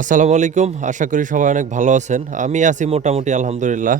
আসসালামু আলাইকুম। আশা করি সবাই অনেক ভালো আছেন। আমি আছি মোটামুটি, আলহামদুলিল্লাহ।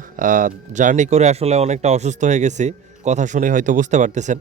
জার্নি করে আসলে অনেকটা অসুস্থ হয়ে গেছি। কথা শুনে হয়তো বুঝতে পারতেছেন।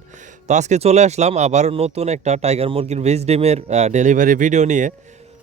তো আজকে চলে আসলাম আবার নতুন একটা টাইগার মুরগির ভেজ ডিমের ডেলিভারি ভিডিও নিয়ে।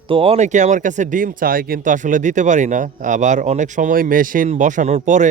তো অনেকে আমার কাছে ডিম চায় কিন্তু আসলে দিতে পারি না। আবার অনেক সময় মেশিন বসানোর পরে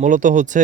মূলত হচ্ছে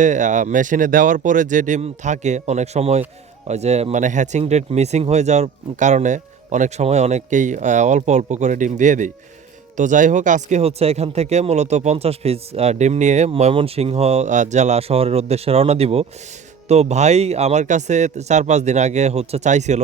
মেশিনে দেওয়ার পরে যে ডিম থাকে, অনেক সময় ওই যে মানে হ্যাচিং ডেট মিসিং হয়ে যাওয়ার কারণে অনেক সময় অনেককেই অল্প অল্প করে ডিম দিয়ে দিই। তো যাই হোক, আজকে হচ্ছে এখান থেকে মূলত পঞ্চাশ পিস ডিম নিয়ে ময়মনসিংহ জেলা শহরের উদ্দেশ্যে রওনা দিব। তো ভাই, আমার কাছে চার পাঁচ দিন আগে হচ্ছে চাইছিল।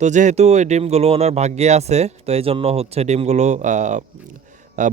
তো যেহেতু এই ডিমগুলো ওনার ভাগ্যে আছে, তো এই জন্য হচ্ছে ডিমগুলো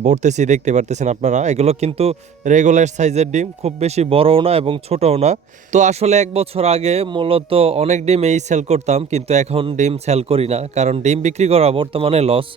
ভরতেছি, দেখতে পারতেছেন আপনারা। এগুলো কিন্তু রেগুলার সাইজের ডিম, খুব বেশি বড়ও না এবং ছোটও না। তো আসলে এক বছর আগে মূলত অনেক ডিম এই সেল করতাম, কিন্তু এখন ডিম সেল করি না, কারণ ডিম বিক্রি করা বর্তমানে লস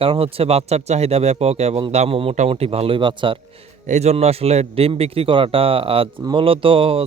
কারণ হচ্ছে বাচ্চার চাহিদা ব্যাপক এবং দামও মোটামুটি ভালোই বাচ্চার। এই জন্য আসলে ডিম বিক্রি করাটা মূলত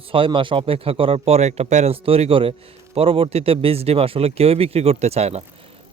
ছয় মাস অপেক্ষা করার পরে একটা প্যারেন্টস তৈরি করে, পরবর্তীতে বীজ ডিম আসলে কেউই বিক্রি করতে চায় না।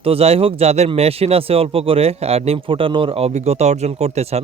তো যাই হোক, যাদের মেশিন আছে অল্প করে আর ডিম ফোটানোর অভিজ্ঞতা অর্জন করতে চান,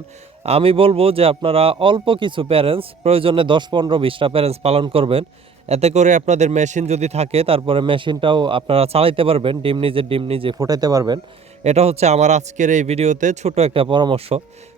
আমি বলব যে আপনারা অল্প কিছু প্যারেন্টস প্রয়োজনে দশ পনেরো বিশটা প্যারেন্টস পালন করবেন। এতে করে আপনাদের মেশিন যদি থাকে, তারপরে মেশিনটাও আপনারা চালাইতে পারবেন, ডিম নিজে ডিম নিজে ফোটাইতে পারবেন। এটা হচ্ছে আমার আজকের এই ভিডিওতে ছোট একটা পরামর্শ।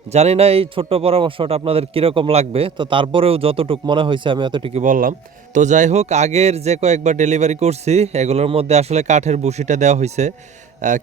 জানি না এই ছোট্ট পরামর্শটা আপনাদের কীরকম লাগবে, তো তারপরেও যতটুকু মনে হয়েছে আমি অতটুকু বললাম। তো যাই হোক, আগের যে কয়েকবার ডেলিভারি করছি, এগুলোর মধ্যে আসলে কাঠের বুসিটা দেওয়া হয়েছে।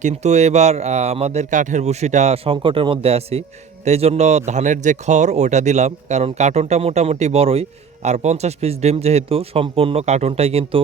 কিন্তু এবার আমাদের কাঠের বুসিটা সংকটের মধ্যে আছি। তো জন্য ধানের যে খড়, ওটা দিলাম। কারণ কার্টনটা মোটামুটি বড়ই। আর পঞ্চাশ পিস ডিম যেহেতু সম্পূর্ণ কার্টুনটাই কিন্তু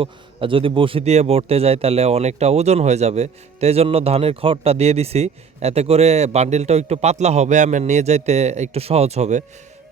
যদি বসি দিয়ে ভরতে যায় তাহলে অনেকটা ওজন হয়ে যাবে। তো এই জন্য ধানের খড়টা দিয়ে দিছি। এতে করে বান্ডিলটাও একটু পাতলা হবে, আমি নিয়ে যাইতে একটু সহজ হবে।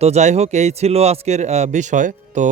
তো যাই হোক, এই ছিল আজকের বিষয়। তো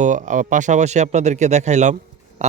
পাশাপাশি আপনাদেরকে দেখাইলাম।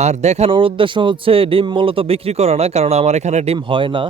আর দেখানোর উদ্দেশ্য হচ্ছে ডিম মূলত বিক্রি করা না, কারণ আমার এখানে ডিম হয় না।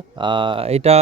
এটা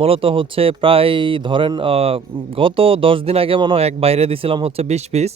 মূলত হচ্ছে প্রায় ধরেন গত দশ দিন আগে মনে হয় এক বাইরে দিছিলাম হচ্ছে বিশ পিস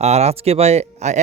আর আজকে প্রায়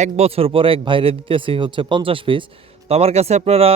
এক বছর পরে এক বাইরে দিতেছি হচ্ছে পঞ্চাশ পিস তো আমার কাছে আপনারা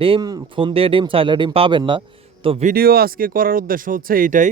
ডিম, ফোন দিয়ে ডিম চাইলে ডিম পাবেন না। তো ভিডিও আজকে করার উদ্দেশ্য হচ্ছে এইটাই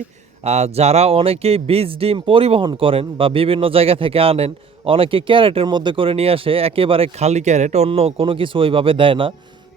যারা অনেকেই বীজ ডিম পরিবহন করেন বা বিভিন্ন জায়গা থেকে আনেন, অনেকে ক্যারেটের মধ্যে করে নিয়ে আসে, একেবারে খালি ক্যারেট, অন্য কোনো কিছু ওইভাবে দেয় না।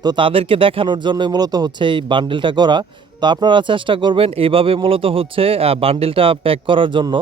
তো তাদেরকে দেখানোর জন্যই মূলত হচ্ছে এই বান্ডিলটা করা। তো আপনারা চেষ্টা করবেন, এইভাবে মূলত হচ্ছে বান্ডিলটা প্যাক করার জন্য।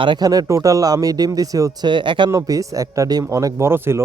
আর এখানে টোটাল আমি ডিম দিছি হচ্ছে একান্ন পিস একটা ডিম অনেক বড় ছিল।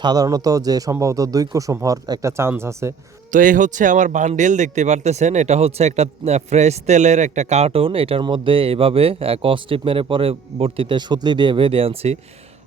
সাধারণত যে সম্ভবত দুই কুসুম হওয়ার একটা চান্স আছে। তো এই হচ্ছে আমার বান্ডিল দেখতে পারতেছেন? এটা হচ্ছে একটা ফ্রেশ তেলের একটা কার্টুন এটার মধ্যে এইভাবে কস্টিপ মেরে পরে ভর্তিতে সুতলি দিয়ে বেঁধে আনছি।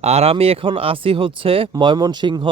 আর আমি এখন আসি হচ্ছে ময়মনসিংহ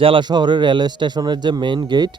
জেলা শহরের রেলওয়ে স্টেশনের যে মেইন গেট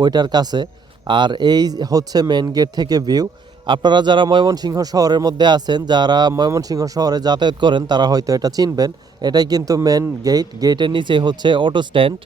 ওইটার কাছে। আর এই হচ্ছে মেইন গেট থেকে ভিউ আপনারা যারা ময়মনসিংহ শহরের মধ্যে আছেন যারা ময়মনসিংহ শহরে যাতায়াত করেন তারা হয়তো এটা চিনবেন। এটাই কিন্তু মেন গেট গেটের নিচে হচ্ছে অটো স্ট্যান্ড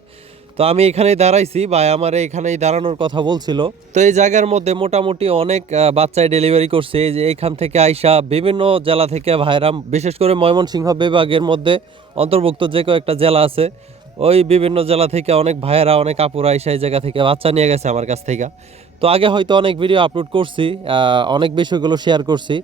তো আমি এখানেই দাঁড়াইছি। ভাই আমার এখানেই দাঁড়ানোর কথা বলছিল। তো এই জায়গার মধ্যে মোটামুটি অনেক আহ, বাচ্চাই ডেলিভারি করছে। যে এইখান থেকে আইসা বিভিন্ন জেলা থেকে ভাইরাম বিশেষ করে ময়মনসিংহ বিভাগের মধ্যে অন্তর্ভুক্ত যে কয়েকটা জেলা আছে ওই বিভিন্ন জেলা থেকে অনেক ভাইয়েরা, অনেক আপুরা আইসা এই জায়গা থেকে বাচ্চা নিয়ে গেছে আমার কাছ থেকে। তো আগে হয়তো অনেক ভিডিও আপলোড করছি অনেক বিষয়গুলো শেয়ার করছি।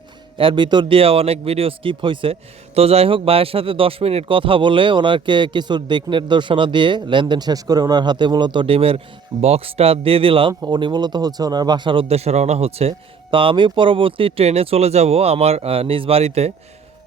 এর ভিতর দিয়ে অনেক ভিডিও স্কিপ হয়েছে তো যাই হোক, ভাইয়ের সাথে দশ মিনিট কথা বলে ওনাকে কিছু দিক নির্দেশনা দিয়ে লেনদেন শেষ করে ওনার হাতে মূলত ডিমের বক্সটা দিয়ে দিলাম। উনি মূলত হচ্ছে ওনার বাসার উদ্দেশ্যে রওনা হচ্ছে। তো আমি পরবর্তী ট্রেনে চলে যাব আমার নিজ বাড়িতে।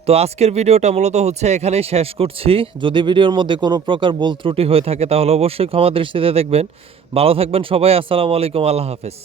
তো আজকের ভিডিওটা মূলত হচ্ছে এখানেই শেষ করছি। যদি ভিডিওর মধ্যে কোনো প্রকার ভুল ত্রুটি হয়ে থাকে, তাহলে অবশ্যই ক্ষমা দৃষ্টিতে দেখবেন। ভালো থাকবেন সবাই, আসসালামু আলাইকুম, আল্লাহ হাফেজ।